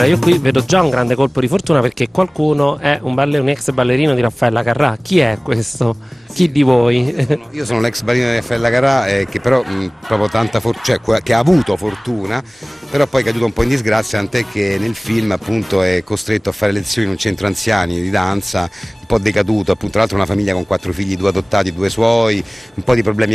Allora, io qui vedo già un grande colpo di fortuna perché qualcuno è un, balle- un ex ballerino di Raffaella Carrà. Chi è questo? Chi di voi? Io sono l'ex ballerino di Raffaella Carrà eh, che però mh, proprio tanta for- cioè, che ha avuto fortuna, però poi è caduto un po' in disgrazia, tant'è che nel film appunto è costretto a fare lezioni in un centro anziani di danza, un po' decaduto, appunto tra l'altro una famiglia con quattro figli, due adottati, due suoi, un po' di problemi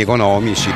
economici.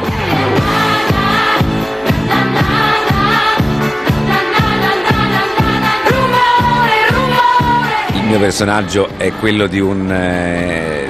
Mio personaggio è quello di un, eh,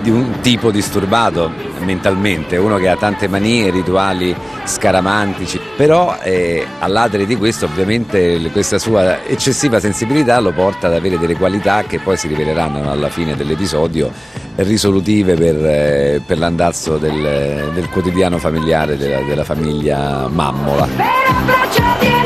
di- un tipo disturbato mentalmente, uno che ha tante manie, rituali scaramantici, però eh, all'adere di questo ovviamente questa sua eccessiva sensibilità lo porta ad avere delle qualità che poi si riveleranno alla fine dell'episodio risolutive per, eh, per l'andazzo del, del quotidiano familiare della, della famiglia Mammola. Per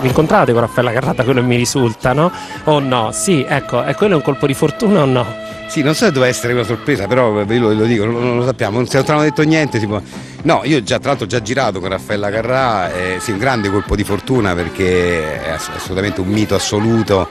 Vi incontrate con Raffaella Carrà da quello mi risulta, no? O no? Sì, ecco, e quello è un colpo di fortuna o no? Sì, non so se doveva essere una sorpresa, però ve lo, lo dico, non, lo sappiamo, non, non hanno detto niente. Può... No, io già, tra l'altro ho già girato con Raffaella Carrà, eh, sì, un grande colpo di fortuna perché è ass- assolutamente un mito assoluto.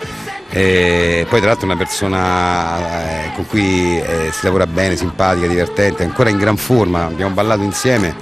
eh, poi tra l'altro una persona eh, con cui eh, si lavora bene, simpatica, divertente, ancora in gran forma, abbiamo ballato insieme.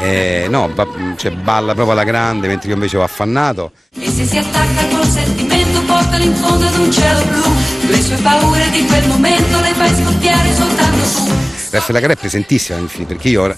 Eh, no, ba- cioè, balla proprio alla grande mentre io invece ho affannato. E se si attacca col sentimento portalo in fondo ad un cielo blu Le sue paure di quel momento le fai scoppiare soltanto tu Raffaella Carrà è presentissima film perché io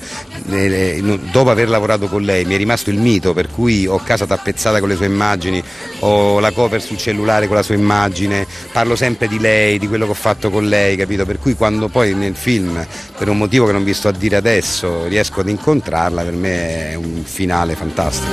dopo aver lavorato con lei mi è rimasto il mito per cui ho casa tappezzata con le sue immagini, ho la cover sul cellulare con la sua immagine, parlo sempre di lei, di quello che ho fatto con lei, capito? Per cui quando poi nel film, per un motivo che non vi sto a dire adesso, riesco ad incontrarla, per me è un finale fantastico.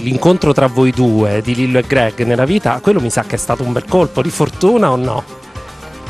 L'incontro tra voi due, di Lillo e Greg, nella vita, quello mi sa che è stato un bel colpo di fortuna o no?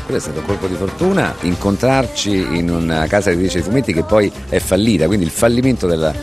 Quello è stato un colpo di fortuna incontrarci in una casa editrice di fumetti che poi è fallita, quindi il fallimento della,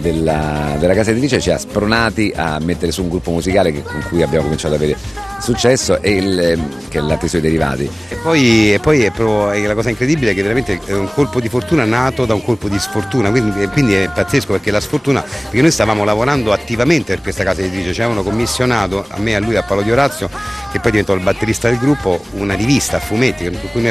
della- della casa editrice ci ha spronati a mettere su un gruppo musicale che- con cui abbiamo cominciato ad avere successo e il, che è l'arte dei derivati. E poi, e poi è proprio- è la cosa incredibile che veramente è un colpo di fortuna nato da un colpo di sfortuna, quindi, e quindi è pazzesco perché la sfortuna, perché noi stavamo lavorando attivamente per questa casa editrice, ci avevano commissionato a me, a lui, a Paolo Di Orazio, che poi diventò il batterista del gruppo, una rivista a fumetti con cui noi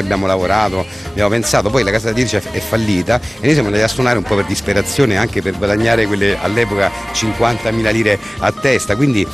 abbiamo lavorato, abbiamo pensato, poi la casa editrice è fallita e noi siamo andati a suonare un po' per disperazione anche per guadagnare quelle all'epoca 50.000 lire a testa, quindi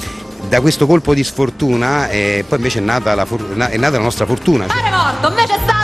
da questo colpo di sfortuna eh, poi invece è nata, la è nata la nostra fortuna. È morto, invece sta a dormire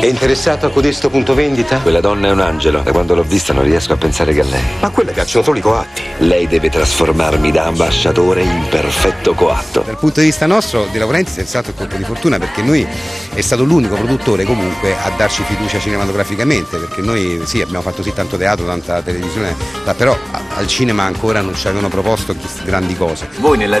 È interessato a codesto punto vendita? Quella donna è un angelo. Da quando l'ho vista non riesco a pensare che a lei. Ma quelle piacciono solo i coatti. Lei deve trasformarmi da ambasciatore in perfetto coatto. Dal punto di vista nostro, De Laurentiis è stato il colpo di fortuna perché noi è stato l'unico produttore comunque a darci fiducia cinematograficamente, perché noi sì abbiamo fatto sì tanto teatro, tanta televisione, ma però al cinema ancora non ci avevano proposto grandi cose. Voi nella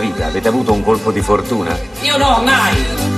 vita avete avuto un colpo di fortuna? Io no, mai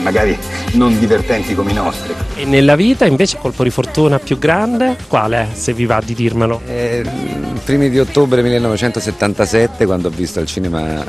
magari non divertenti come i nostri. E nella vita invece colpo di fortuna più grande? Qual è, se vi va di dirmelo? Eh, primi di ottobre 1977 quando ho visto al cinema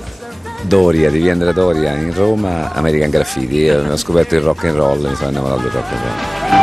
Doria, di via Andrea Doria in Roma, American Graffiti, ho scoperto il rock and roll, mi sono innamorato del rock and roll.